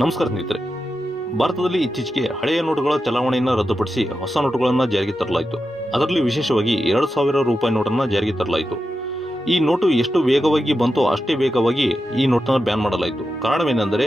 ನಮಸ್ಕಾರ ಸ್ನೇಹಿತರೆ. ಭಾರತದಲ್ಲಿ ಇತ್ತೀಚೆಗೆ ಹಳೆಯ ನೋಟುಗಳ ಚಲಾವಣೆಯನ್ನು ರದ್ದುಪಡಿಸಿ ಹೊಸ ನೋಟುಗಳನ್ನು ಜಾರಿಗೆ ತರಲಾಯಿತು. ಅದರಲ್ಲಿ ವಿಶೇಷವಾಗಿ ಎರಡು ಸಾವಿರ ರೂಪಾಯಿ ನೋಟನ್ನು ಜಾರಿಗೆ ತರಲಾಯಿತು. ಈ ನೋಟು ಎಷ್ಟು ವೇಗವಾಗಿ ಬಂತೋ ಅಷ್ಟೇ ವೇಗವಾಗಿ ಈ ನೋಟನ್ನು ಬ್ಯಾನ್ ಮಾಡಲಾಯಿತು. ಕಾರಣವೇನೆಂದರೆ,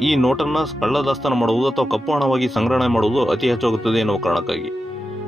ಈ ನೋಟನ್ನು ಕಳ್ಳದಾಸ್ತಾನ ಮಾಡುವುದು ಅಥವಾ ಕಪ್ಪು ಹಣವಾಗಿ ಸಂಗ್ರಹಣೆ ಮಾಡುವುದು ಅತಿ ಹೆಚ್ಚಾಗುತ್ತದೆ ಎನ್ನುವ ಕಾರಣಕ್ಕಾಗಿ.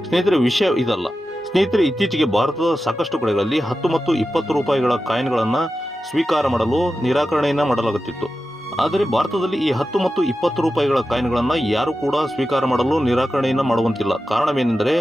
ಸ್ನೇಹಿತರೆ, ವಿಷಯ ಇದಲ್ಲ. ಸ್ನೇಹಿತರೆ, ಇತ್ತೀಚೆಗೆ ಭಾರತದ ಸಾಕಷ್ಟು ಕಡೆಗಳಲ್ಲಿ ಹತ್ತು ಮತ್ತು ಇಪ್ಪತ್ತು ರೂಪಾಯಿಗಳ ಕಾಯಿನ್ಗಳನ್ನು ಸ್ವೀಕಾರ ಮಾಡಲು ನಿರಾಕರಣೆಯನ್ನು ಮಾಡಲಾಗುತ್ತಿತ್ತು. ಆದರೆ ಭಾರತದಲ್ಲಿ ಈ ಹತ್ತು ಮತ್ತು ಇಪ್ಪತ್ತು ರೂಪಾಯಿಗಳ ಕಾಯಿನ್ಗಳನ್ನು ಯಾರು ಕೂಡ ಸ್ವೀಕಾರ ಮಾಡಲು ನಿರಾಕರಣೆಯನ್ನು ಮಾಡುವಂತಿಲ್ಲ. ಕಾರಣವೇನೆಂದರೆ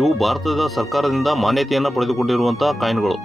ಇವು ಭಾರತದ ಸರ್ಕಾರದಿಂದ ಮಾನ್ಯತೆಯನ್ನು ಪಡೆದುಕೊಂಡಿರುವಂತಹ ಕಾಯಿನ್ಗಳು.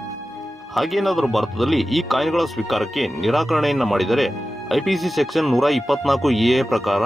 ಹಾಗೇನಾದರೂ ಭಾರತದಲ್ಲಿ ಈ ಕಾಯಿನ್ಗಳ ಸ್ವೀಕಾರಕ್ಕೆ ನಿರಾಕರಣೆಯನ್ನು ಮಾಡಿದರೆ ಐಪಿಸಿ ಸೆಕ್ಷನ್ ನೂರ ಇಪ್ಪತ್ನಾಲ್ಕು ಎ ಪ್ರಕಾರ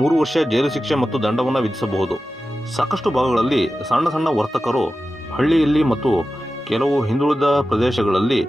ಮೂರು ವರ್ಷ ಜೈಲು ಶಿಕ್ಷೆ ಮತ್ತು ದಂಡವನ್ನು ವಿಧಿಸಬಹುದು. ಸಾಕಷ್ಟು ಭಾಗಗಳಲ್ಲಿ ಸಣ್ಣ ಸಣ್ಣ ವರ್ತಕರು ಹಳ್ಳಿಯಲ್ಲಿ ಮತ್ತು ಕೆಲವು ಹಿಂದುಳಿದ ಪ್ರದೇಶಗಳಲ್ಲಿ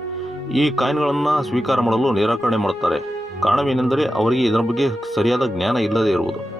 ಈ ಕಾಯಿನ್ಗಳನ್ನು ಸ್ವೀಕಾರ ಮಾಡಲು ನಿರಾಕರಣೆ ಮಾಡುತ್ತಾರೆ. ಕಾರಣವೇನೆಂದರೆ ಅವರಿಗೆ ಇದರ ಬಗ್ಗೆ ಸರಿಯಾದ ಜ್ಞಾನ ಇಲ್ಲದೇ ಇರುವುದು.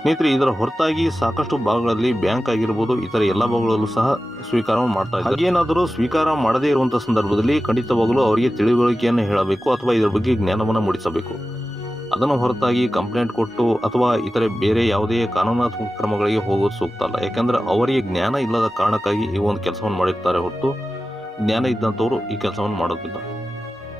ಸ್ನೇಹಿತರೆ, ಇದರ ಹೊರತಾಗಿ ಸಾಕಷ್ಟು ಭಾಗಗಳಲ್ಲಿ ಬ್ಯಾಂಕ್ ಆಗಿರ್ಬೋದು, ಇತರ ಎಲ್ಲ ಭಾಗಗಳಲ್ಲೂ ಸಹ ಸ್ವೀಕಾರ ಮಾಡ್ತಾ ಇದ್ದಾರೆ. ಹಾಗೇನಾದರೂ ಸ್ವೀಕಾರ ಮಾಡದೇ ಇರುವಂತಹ ಸಂದರ್ಭದಲ್ಲಿ ಖಂಡಿತವಾಗಲೂ ಅವರಿಗೆ ತಿಳುವಳಿಕೆಯನ್ನು ಹೇಳಬೇಕು ಅಥವಾ ಇದರ ಬಗ್ಗೆ ಜ್ಞಾನವನ್ನು ಮೂಡಿಸಬೇಕು. ಅದನ್ನು ಹೊರತಾಗಿ ಕಂಪ್ಲೇಂಟ್ ಕೊಟ್ಟು ಅಥವಾ ಇತರೆ ಬೇರೆ ಯಾವುದೇ ಕಾನೂನಾತ್ಮಕ ಕ್ರಮಗಳಿಗೆ ಹೋಗೋದು ಸೂಕ್ತ ಅಲ್ಲ. ಯಾಕೆಂದರೆ ಅವರಿಗೆ ಜ್ಞಾನ ಇಲ್ಲದ ಕಾರಣಕ್ಕಾಗಿ ಈ ಒಂದು ಕೆಲಸವನ್ನು ಮಾಡಿರ್ತಾರೆ ಹೊರತು ಜ್ಞಾನ ಇದ್ದಂಥವರು ಈ ಕೆಲಸವನ್ನು ಮಾಡೋದಿಲ್ಲ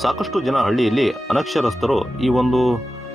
ಸಾಕಷ್ಟು ಜನ ಹಳ್ಳಿಯಲ್ಲಿ ಅನಕ್ಷರಸ್ಥರು ಈ ಒಂದು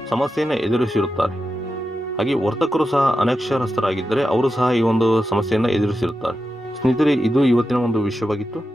ಸಮಸ್ಯೆಯನ್ನು ಎದುರಿಸಿರುತ್ತಾರೆ. ಹಾಗೆ ವರ್ತಕರು ಸಹ ಅನಕ್ಷರಸ್ಥರಾಗಿದ್ದರೆ ಅವರು ಸಹ ಈ ಒಂದು ಸಮಸ್ಯೆಯನ್ನು ಎದುರಿಸಿರುತ್ತಾರೆ. ಸ್ನೇಹಿತರೆ, ಇದು ಇವತ್ತಿನ ಒಂದು ವಿಷಯವಾಗಿತ್ತು.